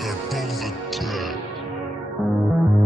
are the attacked.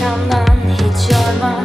arkamdan hiç yorma.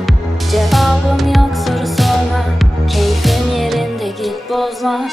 Cevabım yok soru sorma. Keyfin yerinde git bozma.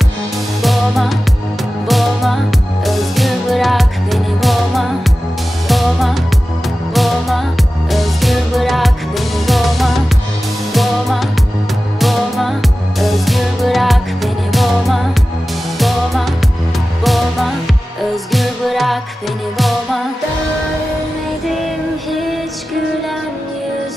Boğma, boğma.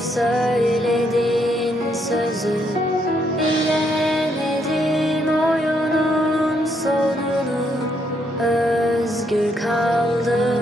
söylediğin sözü. Bilemedim oyunun sonunu. Özgür kaldım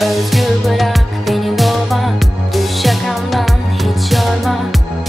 Özgür bırak beni baba Düş yakamdan hiç yorma.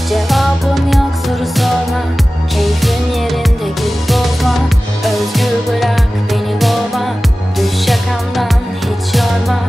Cevabın yok soru sorma. Keyfin yerinde git bozma. Özgür bırak beni baba Düş yakamdan hiç yorma.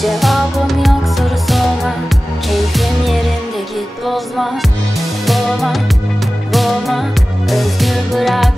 Cevabın yok soru sorma. Keyfin yerinde git bozma. Bozma, bozma Özgür bırak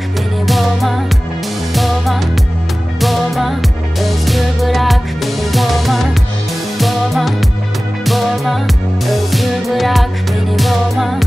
boğma Özgür bırak beni boğma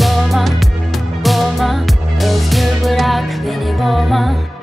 Boğma, boğma. Özgür bırak beni boğma.